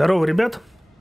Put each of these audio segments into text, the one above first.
Здорово, ребят!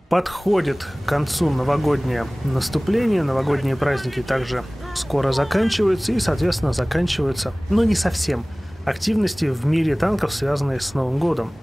Подходит к концу новогоднее наступление, новогодние праздники также скоро заканчиваются и, соответственно, заканчиваются, но не совсем, активности в мире танков, связанные с Новым годом.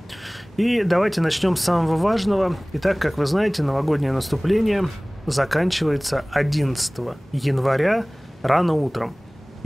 И давайте начнем с самого важного. Итак, как вы знаете, новогоднее наступление заканчивается 11 января рано утром.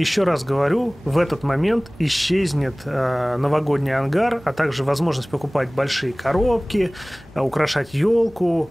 Еще раз говорю, в этот момент исчезнет э, новогодний ангар, а также возможность покупать большие коробки, э, украшать елку.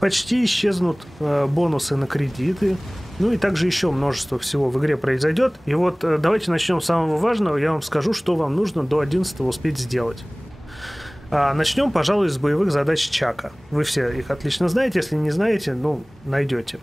Почти исчезнут э, бонусы на кредиты. Ну и также еще множество всего в игре произойдет. И вот э, давайте начнем с самого важного. Я вам скажу, что вам нужно до 11 успеть сделать. А, начнем, пожалуй, с боевых задач Чака. Вы все их отлично знаете. Если не знаете, ну, найдете.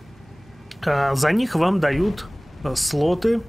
А, за них вам дают слоты,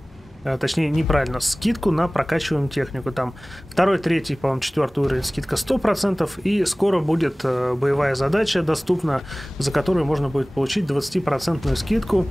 э, точнее, неправильно, скидку на прокачиваемую технику. Там второй, третий, по-моему, четвертый уровень скидка 100%, и скоро будет э, боевая задача доступна, за которую можно будет получить 20% скидку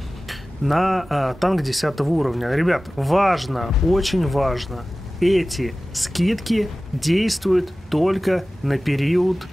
на э, танк 10 уровня. Ребят, важно, очень важно, эти скидки действуют только на период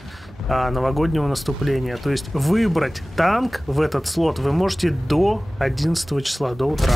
а, новогоднего наступления. То есть выбрать танк в этот слот вы можете до 11 числа, до утра.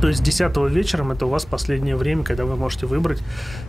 То есть 10 вечером это у вас последнее время, когда вы можете выбрать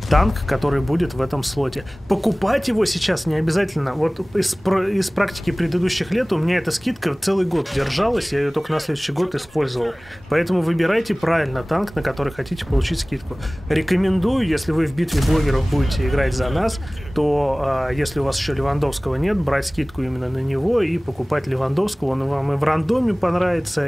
танк, который будет в этом слоте. Покупать его сейчас не обязательно. Вот из, из практики предыдущих лет у меня эта скидка целый год держалась, я ее только на следующий год использовал. Поэтому выбирайте правильно танк, на который хотите получить скидку. Рекомендую, если вы в битве блогеров будете играть за нас, то а, если у вас еще Левандовского нет, брать скидку именно на него и покупать Левандовского. Он вам и в рандоме понравится,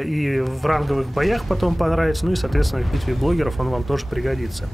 и в ранговых боях потом понравится ну и, соответственно, в битве блогеров он вам тоже пригодится.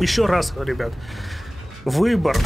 Еще раз, ребят, выбор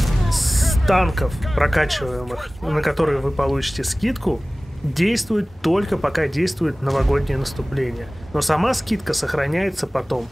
танков прокачиваемых, на которые вы получите скидку, действует только пока действует новогоднее наступление. Но сама скидка сохраняется потом.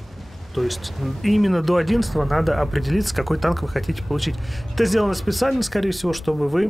То есть именно до 11 надо определиться, какой танк вы хотите получить. Это сделано специально, скорее всего, чтобы вы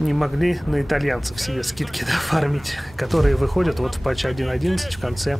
не могли на итальянцев себе скидки дофармить, которые выходят вот в патче 1.11 в конце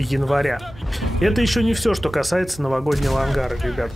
января. Это еще не все, что касается новогоднего ангара, ребят.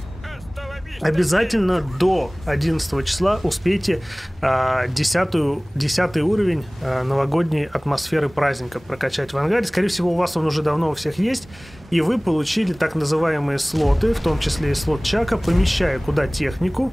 Обязательно до 11 числа успейте э, 10, 10 уровень э, новогодней атмосферы праздника прокачать в ангаре. Скорее всего, у вас он уже давно у всех есть. И вы получили так называемые слоты, в том числе и слот Чака, помещая куда технику,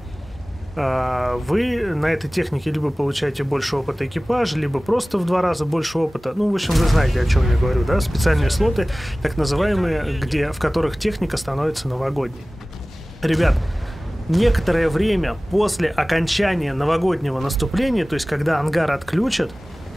вы на этой технике либо получаете больше опыта экипажа, либо просто в два раза больше опыта. Ну, в общем, вы знаете, о чем я говорю, да? Специальные слоты, так называемые, где, в которых техника становится новогодней. Ребят, некоторое время после окончания новогоднего наступления, то есть когда ангар отключат,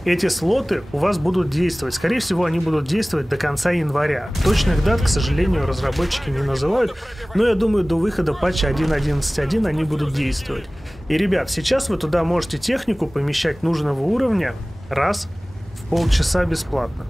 эти слоты у вас будут действовать. Скорее всего, они будут действовать до конца января. Точных дат, к сожалению, разработчики не называют, но я думаю, до выхода патча 1.11.1 они будут действовать. И, ребят, сейчас вы туда можете технику помещать нужного уровня раз в полчаса бесплатно.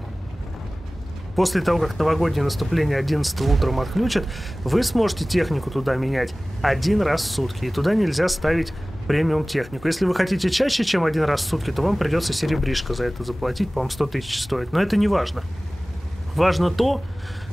После того, как новогоднее наступление 11 утром отключат, вы сможете технику туда менять один раз в сутки. И туда нельзя ставить премиум технику. Если вы хотите чаще, чем один раз в сутки, то вам придется серебришко за это заплатить, по-моему, 100 тысяч стоит. Но это не важно. Важно то,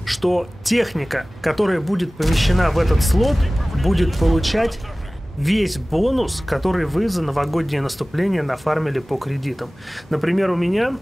что техника, которая будет помещена в этот слот, будет получать весь бонус, который вы за новогоднее наступление нафармили по кредитам. Например, у меня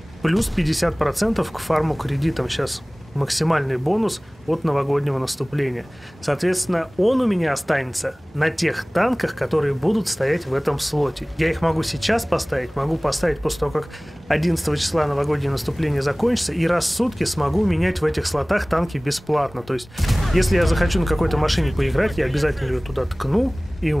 плюс 50% к фарму кредитам сейчас максимальный бонус от новогоднего наступления. Соответственно, он у меня останется на тех танках, которые будут стоять в этом слоте. Я их могу сейчас поставить, могу поставить после того, как 11 числа новогоднее наступление закончится, и раз в сутки смогу менять в этих слотах танки бесплатно. То есть, если я захочу на какой-то машине поиграть, я обязательно ее туда ткну, и у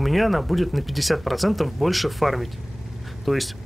меня она будет на 50% больше фармить. То есть,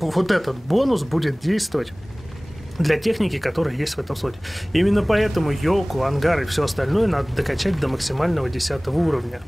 вот этот бонус будет действовать для техники, которая есть в этом слоте. Именно поэтому елку, ангар и все остальное надо докачать до максимального 10 уровня.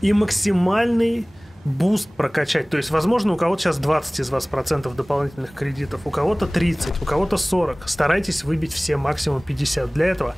И максимальный буст прокачать. То есть, возможно, у кого-то сейчас 20 из вас процентов дополнительных кредитов, у кого-то 30, у кого-то 40. Старайтесь выбить все максимум 50. Для этого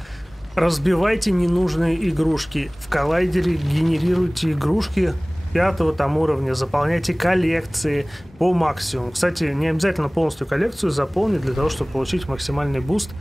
разбивайте ненужные игрушки. В коллайдере генерируйте игрушки пятого там уровня, заполняйте коллекции по максимуму. Кстати, не обязательно полностью коллекцию заполнить для того, чтобы получить максимальный буст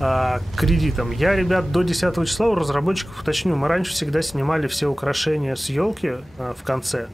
а, кредитом. Я, ребят, до 10 числа у разработчиков уточню, мы раньше всегда снимали все украшения с елки а, в конце.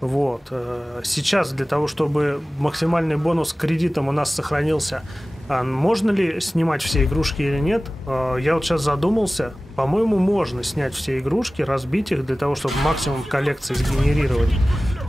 Вот. Э, сейчас для того, чтобы максимальный бонус кредитом у нас сохранился, а можно ли снимать все игрушки или нет? Э, я вот сейчас задумался. По-моему, можно снять все игрушки, разбить их для того, чтобы максимум коллекции сгенерировать.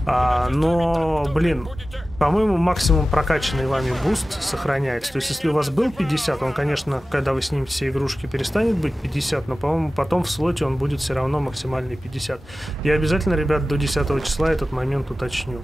А, но, блин, по-моему, максимум прокачанный вами буст сохраняется. То есть, если у вас был 50, он, конечно, когда вы снимете все игрушки, перестанет быть 50, но, по-моему, потом в слоте он будет все равно максимальный 50. Я обязательно, ребят, до 10 числа этот момент уточню.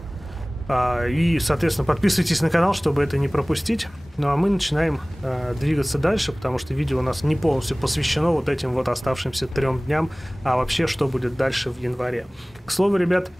А, и, соответственно, подписывайтесь на канал, чтобы это не пропустить. Ну а мы начинаем а, двигаться дальше, потому что видео у нас не полностью посвящено вот этим вот оставшимся трем дням, а вообще что будет дальше в январе. К слову, ребят,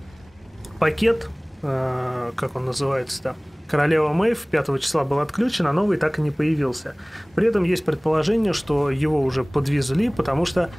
пакет, э, как он называется-то, Королева Мэйв 5 числа был отключен, а новый так и не появился. При этом есть предположение, что его уже подвезли, потому что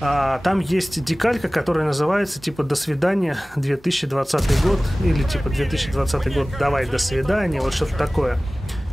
а, там есть декалька, которая называется типа «До свидания, 2020 год» или типа «2020 год, давай, до свидания», вот что-то такое.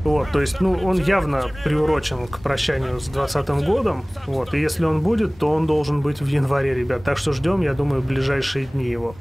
Вот, то есть, ну, он явно приурочен к прощанию с 2020 годом. Вот, и если он будет, то он должен быть в январе, ребят. Так что ждем, я думаю, ближайшие дни его.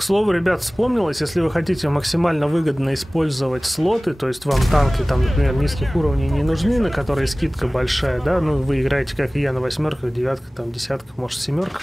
К слову, ребят, вспомнилось, если вы хотите максимально выгодно использовать слоты, то есть вам танки, там, например, низких уровней не нужны, на которые скидка большая, да, ну, вы играете, как и я, на восьмерках, девятках, там, десятках, может, семерках,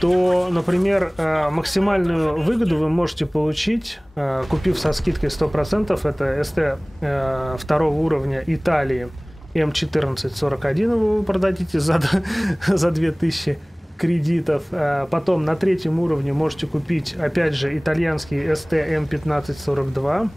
то, например, э, максимальную выгоду вы можете получить, э, купив со скидкой 100%, это СТ э, второго уровня Италии М1441, вы продадите за, за 2000 кредитов. А потом на третьем уровне можете купить, опять же, итальянский ST M1542.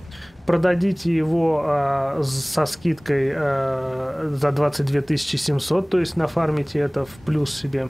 Продадите его а, со скидкой а, за 22 700, то есть нафармите это в плюс себе.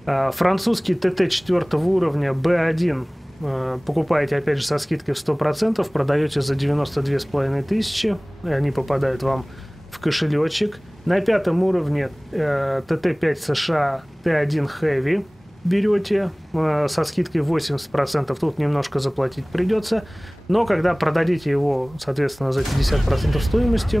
А, французский ТТ 4 уровня B1 а, покупаете опять же со скидкой в 100%, продаете за 92 тысячи, и они попадают вам в кошелечек. На пятом уровне э, TT5 США T1 Heavy берете э, со скидкой 80%, тут немножко заплатить придется, но когда продадите его, соответственно, за 50% стоимости,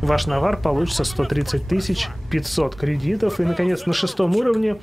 ваш навар получится 130 тысяч 500 кредитов. И, наконец, на шестом уровне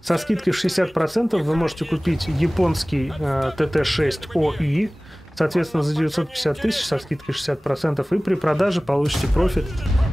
со скидкой 60% вы можете купить японский э, TT6 OI, соответственно, за 950 тысяч со скидкой 60%, и при продаже получите профит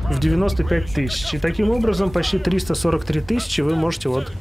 в 95 тысяч. И таким образом почти 343 тысячи вы можете вот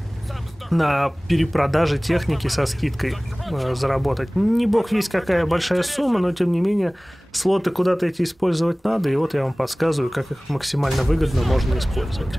на перепродаже техники со скидкой э, заработать. Не бог весь какая большая сумма, но тем не менее слоты куда-то эти использовать надо, и вот я вам подсказываю, как их максимально выгодно можно использовать.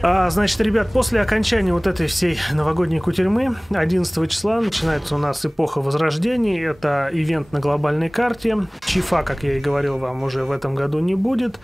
А, значит, ребят, после окончания вот этой всей новогодней кутерьмы 11 числа начинается у нас эпоха возрождений. Это ивент на глобальной карте. Чифа, как я и говорил вам, уже в этом году не будет.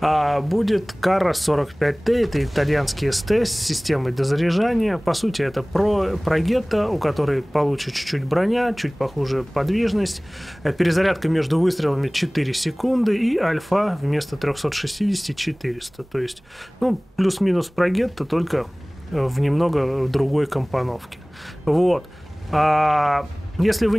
А будет Кара 45T, это итальянский СТ с системой дозаряжания. По сути, это про, прогетта, у которой получит чуть-чуть броня, чуть похуже подвижность. Э, перезарядка между выстрелами 4 секунды и альфа вместо 360 400. То есть, ну, плюс-минус прогетта, только в немного другой компоновке. Вот. А если вы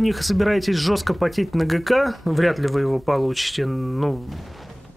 не собираетесь жестко потеть на ГК, вряд ли вы его получите. Ну,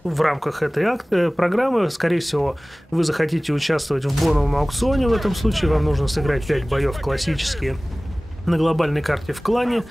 в рамках этой акт, э, программы. Скорее всего, вы захотите участвовать в боновом аукционе. В этом случае вам нужно сыграть 5 боев классические на глобальной карте в клане.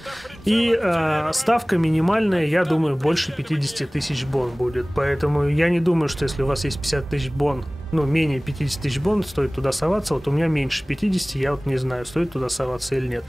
И э, ставка минимальная, я думаю, больше 50 тысяч бон будет. Поэтому я не думаю, что если у вас есть 50 тысяч бон ну, менее 50 тысяч бон, стоит туда соваться. Вот у меня меньше 50, я вот не знаю, стоит туда соваться или нет.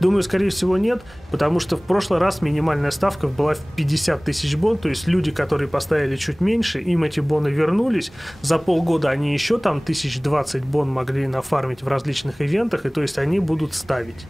Думаю, скорее всего, нет, потому что в прошлый раз минимальная ставка была в 50 тысяч бон, то есть люди, которые поставили чуть меньше, им эти боны вернулись. За полгода они еще там 1020 бон могли нафармить в различных ивентах, и то есть они будут ставить.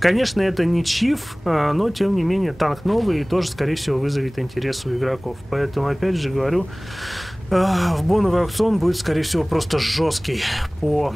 Конечно, это не чиф, а, но тем не менее танк новый и тоже, скорее всего, вызовет интерес у игроков. Поэтому, опять же говорю, в боновый аукцион будет, скорее всего, просто жесткий по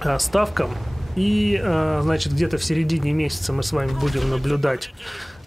а, ставкам. И, а, значит, где-то в середине месяца мы с вами будем наблюдать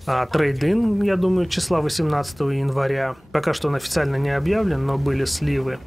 а, трейдин, я думаю, числа 18 января. Пока что он официально не объявлен, но были сливы.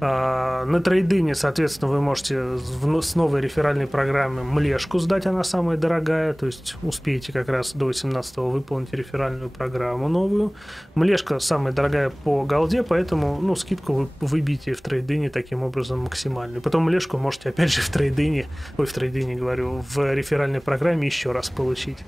А, на трейдине, соответственно, вы можете с новой реферальной программы Млешку сдать, она самая дорогая, то есть успеете как раз до 18 выполнить реферальную программу новую. Млешка самая дорогая по голде, поэтому ну, скидку вы выбьете в трейдине таким образом максимальную. Потом Млешку можете опять же в трейдине, ой, в трейдине говорю, в реферальной программе еще раз получить.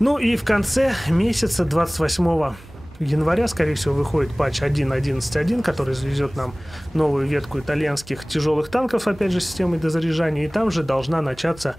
Ну и в конце месяца 28 января, скорее всего, выходит патч 1.11.1, который завезет нам новую ветку итальянских тяжелых танков, опять же, системой дозаряжания, и там же должна начаться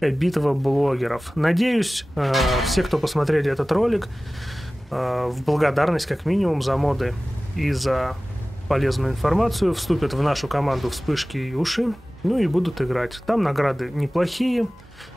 битва блогеров. Надеюсь, э, все, кто посмотрели этот ролик, э, в благодарность как минимум за моды и за полезную информацию вступят в нашу команду вспышки и уши, ну и будут играть. Там награды неплохие,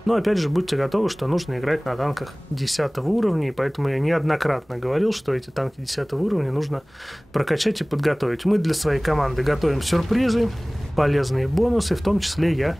но опять же будьте готовы, что нужно играть на танках 10 уровня, и поэтому я неоднократно говорил, что эти танки 10 уровня нужно прокачать и подготовить. Мы для своей команды готовим сюрпризы, полезные бонусы, в том числе я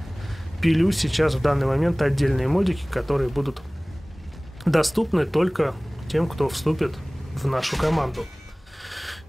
пилю сейчас в данный момент отдельные модики, которые будут доступны только тем, кто вступит в нашу команду.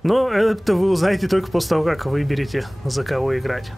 Но это вы узнаете только после того, как выберете, за кого играть.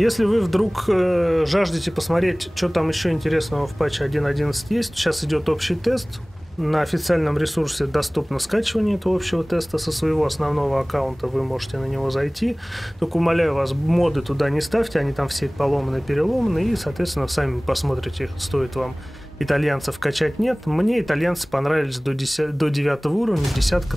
Если вы вдруг э, жаждете посмотреть, что там еще интересного в патче 1.11 есть, сейчас идет общий тест. На официальном ресурсе доступно скачивание этого общего теста со своего основного аккаунта, вы можете на него зайти. Только умоляю вас, моды туда не ставьте, они там все поломаны, переломаны, и, соответственно, сами посмотрите, стоит вам итальянцев качать нет. Мне итальянцы понравились до, 10, до 9 уровня, десятка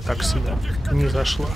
так себе не зашла.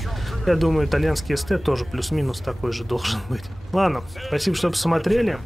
Я думаю, итальянский СТ тоже плюс-минус такой же должен быть. Ладно, спасибо, что посмотрели.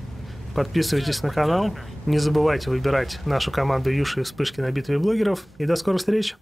Подписывайтесь на канал. Не забывайте выбирать нашу команду Юши и Вспышки на битве блогеров. И до скорых встреч!